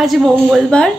আজ মঙ্গলবার,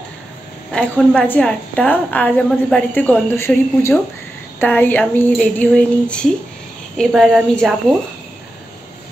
এখন বাজে আটটা। আজ আমাদের বাড়িতে গন্ধেশ্বরী পুজো, তাই আমি রেডি হয়ে নিয়েছি। এবার আমি যাব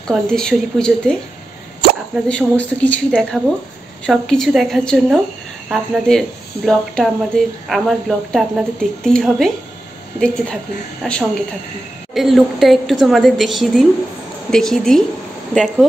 গন্ধেশ্বরী পুজোতে। আপনাদের সমস্ত কিছুই দেখাবো। সব কিছু দেখার জন্য আপনাদের ব্লগটা আমাদের, আমার ব্লগটা আপনাদের দেখতেই হবে। দেখতে থাকুন আর সঙ্গে থাকুন। এর লুকটা একটু তোমাদের দেখিয়ে দিন, দেখিয়ে দিই। দেখো,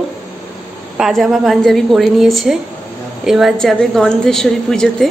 পাজামা পাঞ্জাবি পরে নিয়েছে। এবার যাবে গন্ধেশ্বরী পুজোতে।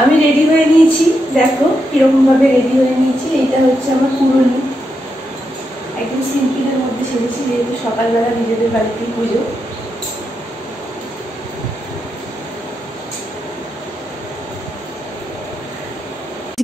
আমি রেডি হয়ে নিয়েছি। দেখো কীরকম ভাবে রেডি হয়ে নিয়েছি। এটা হচ্ছে আমার পুরনি একদম সিম্পলের মধ্যে সেরেছি যেহেতু সকালবেলা নিজেদের বাড়িতেই পুজো।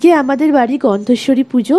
আজকে আমাদের বাড়ি গন্ধেশ্বরী পুজো।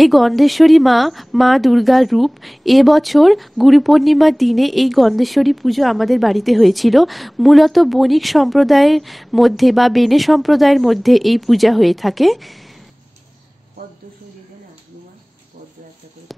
এই গন্ধেশ্বরী মা মা দুর্গার রূপ। এবছর গুরু পূর্ণিমার দিনে এই গন্ধেশ্বরী পুজো আমাদের বাড়িতে হয়েছিল। মূলত বণিক সম্প্রদায়ের মধ্যে বা বেনে সম্প্রদায়ের মধ্যে এই পূজা হয়ে থাকে।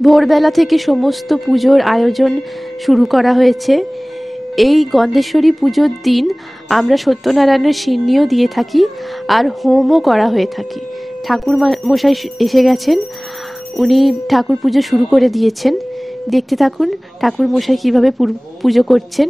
ভোরবেলা থেকে সমস্ত পুজোর আয়োজন শুরু করা হয়েছে। এই গন্ধেশ্বরী পুজোর দিন আমরা সত্যনারায়ণের সিন্নিও দিয়ে থাকি আর হোমও করা হয়ে থাকে। ঠাকুর মশাই এসে গেছেন উনি ঠাকুর পুজো শুরু করে দিয়েছেন দেখতে থাকুন ঠাকুর মশাই কীভাবে পুজো করছেন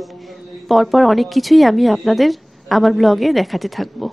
পরপর অনেক কিছুই আমি আপনাদের আমার ব্লগে দেখাতে থাকবো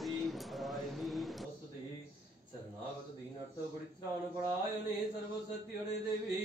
शरणागत दीनर्थ परित्राणपरायणे सर्वसत्यहरे देवी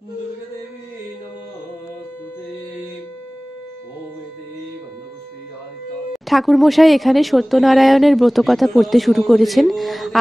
दुर्गे ঠাকুরমশাই এখানে সত্যনারায়ণের ব্রতকথা পড়তে শুরু করেছেন।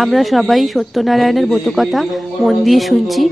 আমরা সবাই সত্যনারায়ণের ব্রতকথা মন দিয়ে শুনছি।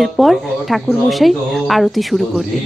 এরপর ঠাকুরমশাই আরতি শুরু করবে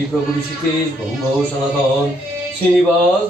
শ্রীনিবাস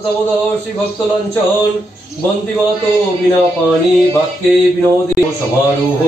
শ্রী ভক্ত বিনা পানি বাক্যে বিনোদী সমারোহ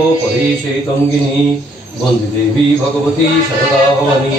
তঙ্গিনী বন্দি দেবী ভগবতী সদা ভবানী।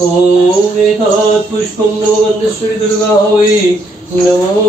ও নমঃ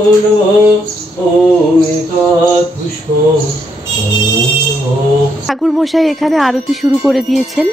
ঠাকুর মশাই এখানে আরতি শুরু করে দিয়েছেন।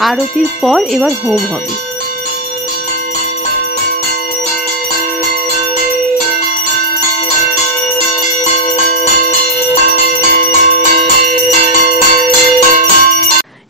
আরতির পর এবার হোম হবে।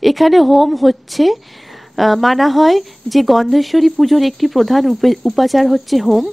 এখানে হোম হচ্ছে মানা হয় যে গন্ধেশ্বরী পুজোর একটি প্রধান উপে- উপাচার হচ্ছে হোম।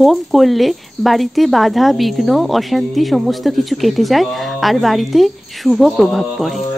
হোম করলে বাড়িতে বাধা, বিঘ্ন, অশান্তি সমস্ত কিছু কেটে যায় আর বাড়িতে শুভ প্রভাব পড়ে।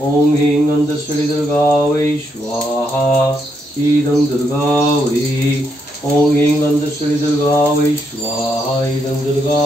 ॐ ह्रीं गन्तश्री दुर्गा वै स्वाहा। ईदं दुर्गा वै ॐ ह्रीं गन्तश्री दुर्गा वै स्वाहा। ईदं दुर्गा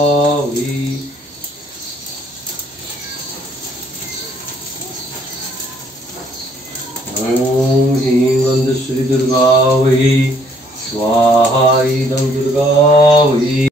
वै ॐ ह्रीं गन्तश्री दुर्गा वै स्वाहा। ईदं दुर्गा वै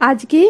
আজকে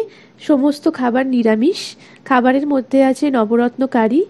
সমস্ত খাবার নিরামিষ। খাবারের মধ্যে আছে নবরত্ন কারি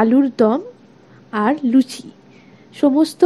আলুর দম আর লুচি। সমস্ত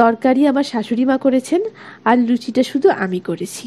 তরকারি আমার শাশুড়ি মা করেছেন আর লুচিটা শুধু আমি করেছি।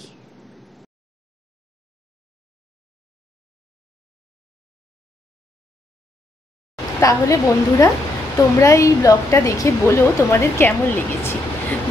তাহলে বন্ধুরা, তোমরা এই ব্লগটা দেখে বলো তোমাদের কেমন লেগেছে।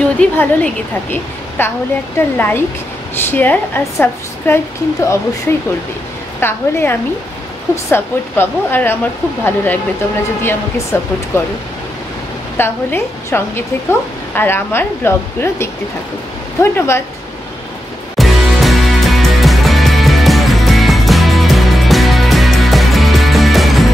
যদি ভালো লেগে থাকে, তাহলে একটা লাইক শেয়ার আর সাবস্ক্রাইব কিন্তু অবশ্যই করবে। তাহলে আমি খুব সাপোর্ট পাবো আর আমার খুব ভালো লাগবে তোমরা যদি আমাকে সাপোর্ট করো। তাহলে সঙ্গে থেকো আর আমার ব্লগগুলো দেখতে থাকো। ধন্যবাদ।